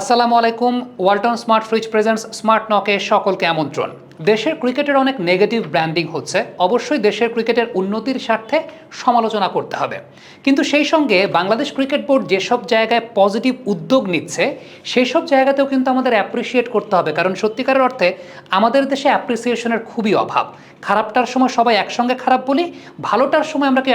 আসসালামু আলাইকুম Walton smart fridge presents smart নকে সকলকে আমন্ত্রণ। দেশের ক্রিকেটের অনেক নেগেটিভ ব্র্যান্ডিং হচ্ছে, অবশ্যই দেশের ক্রিকেটের উন্নতির স্বার্থে সমালোচনা করতে হবে। কিন্তু সেই সঙ্গে বাংলাদেশ ক্রিকেট বোর্ড যেসব জায়গায় পজিটিভ উদ্যোগ নিচ্ছে সেই সব জায়গাতেও কিন্তু আমাদের অ্যাপ্রিসিয়েট করতে হবে। কারণ সত্যিকারের অর্থে আমাদের দেশে অ্যাপ্রিসিয়েশনের খুবই অভাব। খারাপটার সময় সবাই একসঙ্গে খারাপ বলি, ভালোটার সময় আমরা কেউ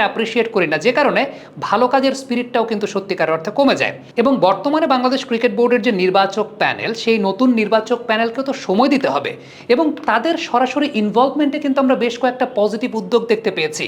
অ্যাপ্রিসিয়েট করি না। যে কারণে ভালো কাজের স্পিরিটটাও কিন্তু সত্যিকারের অর্থে কমে যায়। এবং বর্তমানে বাংলাদেশ ক্রিকেট বোর্ডের যে নির্বাচক প্যানেল সেই নতুন নির্বাচক প্যানেলকে তো সময় দিতে হবে। এবং তাদের সরাসরি ইনভলভমেন্টে কিন্তু আমরা বেশ কয়েকটা পজিটিভ উদ্যোগ দেখতে পেয়েছি।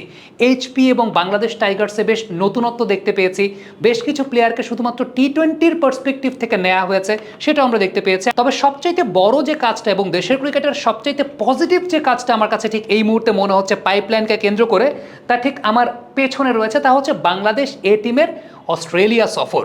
এইচপি এবং বাংলাদেশ টাইগার্সে বেশ নতুনত্ব দেখতে পেয়েছি। বেশ কিছু প্লেয়ারকে শুধুমাত্র টি টোয়েন্টির পার্সপেক্টিভ থেকে নেওয়া হয়েছে সেটা আমরা দেখতে পেয়েছি। তবে সবচাইতে বড় যে কাজটা এবং দেশের ক্রিকেটের সবচাইতে পজিটিভ যে কাজটা আমার কাছে ঠিক এই মুহূর্তে মনে হচ্ছে পাইপলাইনকে কেন্দ্র করে, তা ঠিক আমার পেছনে রয়েছে, তা হচ্ছে বাংলাদেশ এ টিমের অস্ট্রেলিয়া সফর।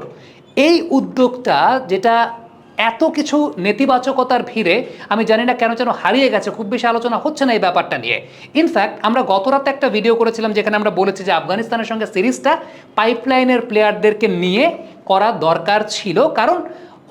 এই উদ্যোগটা যেটা এত কিছু নেতিবাচকতার ভিড়ে আমি জানি না কেন যেন হারিয়ে গেছে, খুব বেশি আলোচনা হচ্ছে না এই ব্যাপারটা নিয়ে। ইনফ্যাক্ট আমরা গত রাতে একটা ভিডিও করেছিলাম যেখানে আমরা বলেছি যে আফগানিস্তানের সঙ্গে সিরিজটা পাইপলাইনের প্লেয়ারদেরকে নিয়ে করা দরকার ছিল। কারণ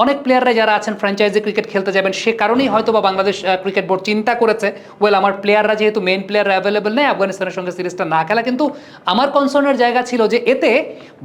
অনেক প্লেয়াররা যারা আছেন ফ্র্যাঞ্চাইজি ক্রিকেট খেলতে যাবেন, সে কারণেই হয়তো বা বাংলাদেশ ক্রিকেট বোর্ড চিন্তা করেছে ওয়েল আমার প্লেয়াররা যেহেতু মেন প্লেয়ার অ্যাভেলেবেল নেই, আফগানিস্তানের সঙ্গে সিরিজটা না খেলা, কিন্তু আমার কনসার্নের জায়গা ছিল যে এতে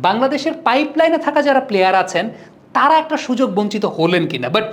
বাংলাদেশের পাইপলাইনে থাকা যারা প্লেয়ার আছেন তারা একটা সুযোগ বঞ্চিত হলেন কিনা? বাট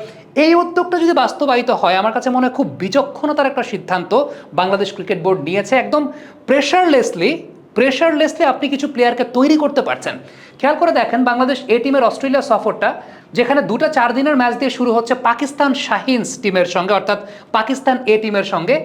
এই উদ্যোগটা যদি বাস্তবায়িত হয়, আমার কাছে মনে হয় খুব বিচক্ষণতার একটা সিদ্ধান্ত বাংলাদেশ ক্রিকেট বোর্ড নিয়েছে। একদম প্রেশারলেসলি প্রেশারলেসলি আপনি কিছু প্লেয়ারকে তৈরি করতে পারছেন। খেয়াল করে দেখেন, বাংলাদেশ এ টিমের অস্ট্রেলিয়া সফরটা, যেখানে দুটো চার দিনের ম্যাচ দিয়ে শুরু হচ্ছে পাকিস্তান শাহিনস টিমের সঙ্গে, অর্থাৎ পাকিস্তান এ টিমের সঙ্গে।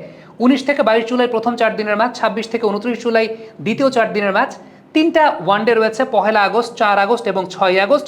উনিশ থেকে বাইশ জুলাই প্রথম চার দিনের ম্যাচ ছাব্বিশ থেকে উনত্রিশ জুলাই দ্বিতীয় চার দিনের ম্যাচ তিনটা ওয়ানডে রয়েছে, পহেলা আগস্ট, চার আগস্ট এবং ছয় আগস্ট।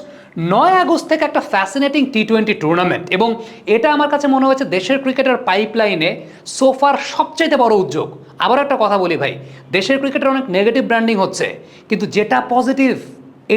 নয় আগস্ট থেকে একটা ফ্যাসিনেটিং টি টোয়েন্টি টুর্নামেন্ট এবং এটা আমার কাছে মনে হয়েছে দেশের ক্রিকেটের পাইপলাইনে সোফার সবচাইতে বড় উদ্যোগ। আবার একটা কথা বলি ভাই, দেশের ক্রিকেটের অনেক নেগেটিভ ব্র্যান্ডিং হচ্ছে, কিন্তু যেটা পজিটিভ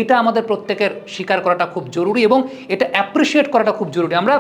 এটা আমাদের প্রত্যেকের স্বীকার করাটা খুব জরুরি এবং এটা অ্যাপ্রিসিয়েট করাটা খুব জরুরি। আমরা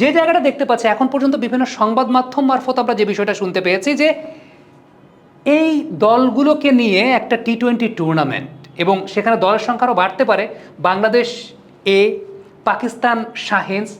যে জায়গাটা দেখতে পাচ্ছি, এখন পর্যন্ত বিভিন্ন সংবাদ মাধ্যম মারফত আমরা যে বিষয়টা শুনতে পেয়েছি যে এই দলগুলোকে নিয়ে একটা টি টোয়েন্টি টুর্নামেন্ট এবং সেখানে দলের সংখ্যা আরও বাড়তে পারে। Bangladesh, A, Pakistan, Shaheens,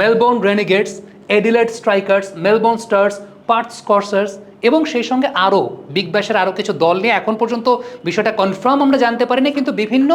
Melbourne Renegades Adelaide Strikers, Melbourne Stars, Perth Scorchers এবং সেই সঙ্গে আরও, বিগ ব্যাশের আরও কিছু দল নিয়ে এখন পর্যন্ত বিষয়টা কনফার্ম আমরা জানতে পারিনি, কিন্তু বিভিন্ন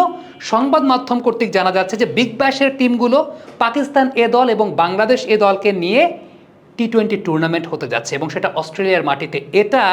সংবাদ মাধ্যম কর্তৃক জানা যাচ্ছে যে বিগ ব্যাশের টিমগুলো পাকিস্তান এ দল এবং বাংলাদেশ এ দলকে নিয়ে টি টোয়েন্টি টুর্নামেন্ট হতে যাচ্ছে এবং সেটা অস্ট্রেলিয়ার মাটিতে। এটা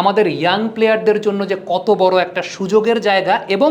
আমাদের ইয়াং প্লেয়ারদের জন্য যে কত বড় একটা সুযোগের জায়গা এবং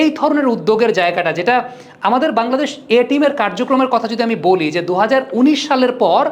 এই ধরনের উদ্যোগের জায়গাটা, যেটা আমাদের বাংলাদেশ এ টিমের কার্যক্রমের কথা যদি আমি বলি, যে দু হাজার উনিশ সালের পর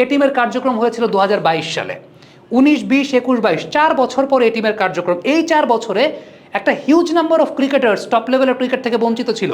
এ টিমের কার্যক্রম হয়েছিল দু হাজার বাইশ সালে। উনিশ, বিশ, একুশ, বাইশ, চার বছর পর এ টিমের কার্যক্রম। এই চার বছরে একটা huge number of cricketers top লেভেলের ক্রিকেট থেকে বঞ্চিত ছিল।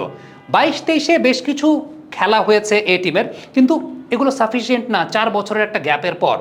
বাইশ, তেইশে বেশ কিছু খেলা হয়েছে এ টিমের কিন্তু এগুলো সাফিসিয়েন্ট না, চার বছরের একটা গ্যাপের পর।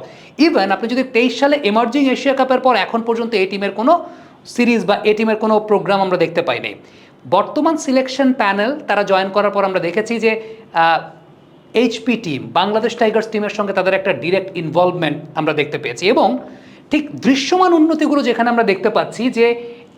ইভেন আপনি যদি তেইশ সালে এমার্জিং এশিয়া কাপের পর, এখন পর্যন্ত এই টিমের কোনো সিরিজ বা এ টিমের কোনো প্রোগ্রাম আমরা দেখতে পাইনি। বর্তমান সিলেকশন প্যানেল তারা জয়েন করার পর আমরা দেখেছি যে এইচপি টিম বাংলাদেশ টাইগার্স টিমের সঙ্গে তাদের একটা ডিরেক্ট ইনভলভমেন্ট আমরা দেখতে পেয়েছি এবং ঠিক দৃশ্যমান উন্নতিগুলো যেখানে আমরা দেখতে পাচ্ছি যে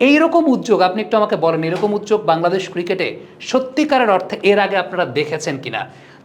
এইরকম উদ্যোগ, আপনি একটু আমাকে বলেন, এরকম উদ্যোগ বাংলাদেশ ক্রিকেটে সত্যিকারের অর্থে এর আগে আপনারা দেখেছেন কিনা?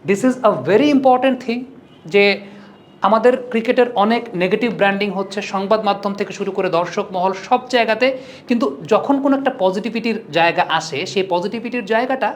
This is a very important thing যে আমাদের ক্রিকেটের অনেক নেগেটিভ ব্র্যান্ডিং হচ্ছে, সংবাদ মাধ্যম থেকে শুরু করে দর্শক মহল সব জায়গাতে, কিন্তু যখন কোনো একটা পজিটিভিটির জায়গা আসে, সেই পজিটিভিটির জায়গাটা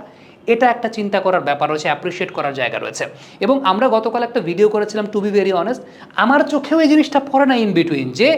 এটা একটা চিন্তা করার ব্যাপার রয়েছে অ্যাপ্রিসিয়েট করার জায়গা রয়েছে। এবং আমরা গতকাল একটা ভিডিও করেছিলাম টু বি ভেরি অনেস্ট আমার চোখেও এই জিনিসটা পড়ে না ইন বিটুইন যে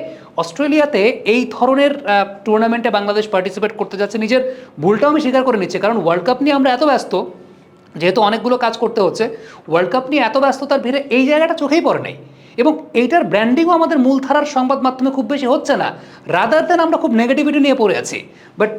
অস্ট্রেলিয়াতে এই ধরনের টুর্নামেন্টে বাংলাদেশ পার্টিসিপেট করতে যাচ্ছে, নিজের ভুলটাও আমি স্বীকার করে নিচ্ছি। কারণ ওয়ার্ল্ড কাপ নিয়ে আমরা এত ব্যস্ত, যেহেতু অনেকগুলো কাজ করতে হচ্ছে ওয়ার্ল্ড কাপ নিয়ে এত ব্যস্ততার ভিড়ে এই জায়গাটা চোখেই পড়ে নাই। এবং এইটার ব্র্যান্ডিংও আমাদের মূলধারার সংবাদ মাধ্যমে খুব বেশি হচ্ছে না রাদার দেন আমরা খুব নেগেটিভিটি নিয়ে পড়ে আছি। বাট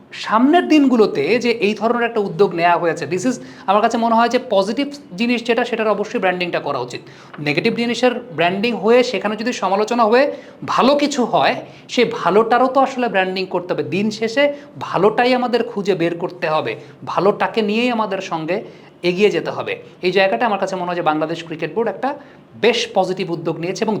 সামনের দিনগুলোতে যে এই ধরনের একটা উদ্যোগ নেওয়া হয়েছে দিস ইজ আমার কাছে মনে হয় যে পজিটিভ জিনিস যেটা, সেটার অবশ্যই ব্র্যান্ডিংটা করা উচিত। নেগেটিভ জিনিসের ব্র্যান্ডিং হয়ে সেখানে যদি সমালোচনা হয়ে ভালো কিছু হয় সেই ভালোটারও তো আসলে ব্র্যান্ডিং করতে হবে। দিন শেষে ভালোটাই আমাদের খুঁজে বের করতে হবে। ভালোটাকে নিয়েই আমাদের সঙ্গে এগিয়ে যেতে হবে। এই জায়গাটা আমার কাছে মনে হয় যে বাংলাদেশ ক্রিকেট বোর্ড একটা বেশ পজিটিভ উদ্যোগ নিয়েছে এবং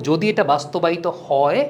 যদি এটা বাস্তবায়িত হয়,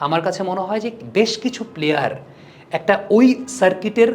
আমার কাছে মনে হয় যে বেশ কিছু প্লেয়ার একটা ওই সার্কিটের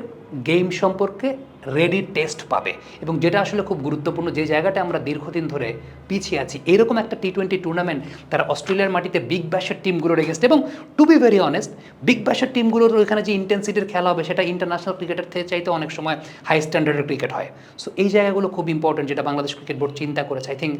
গেম সম্পর্কে রেডি টেস্ট পাবে। এবং যেটা আসলে খুব গুরুত্বপূর্ণ, যে জায়গাটা আমরা দীর্ঘদিন ধরে পিছিয়ে আছি, এরকম একটা টি টোয়েন্টি টুর্নামেন্ট তারা অস্ট্রেলিয়ার মাটিতে বিগ ব্যাশের টিমগুলোর এগেস্ট এবং to be very honest Big ব্যাশের টিমগুলোর ওইখানে যে ইন্টেন্সিটির খেলা হবে, সেটা ইন্টারন্যাশনাল ক্রিকেটের থেকে চাইতে অনেক সময় হাই স্ট্যান্ডার্ডের ক্রিকেট হয়। সো এই জায়গাগুলো খুব ইম্পর্টেন্ট যেটা বাংলাদেশ ক্রিকেট বোর্ড চিন্তা করেছে। I think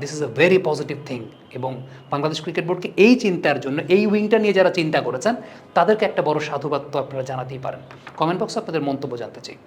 this is a very positive thing এবং বাংলাদেশ ক্রিকেট বোর্ডকে এই চিন্তার জন্য, এই উইংটা নিয়ে যারা চিন্তা করেছেন, তাদেরকে একটা বড় সাধুবাদ তো আপনারা জানাতেই পারেন। কমেন্ট বক্সে আপনাদের মন্তব্য জানতে চাই।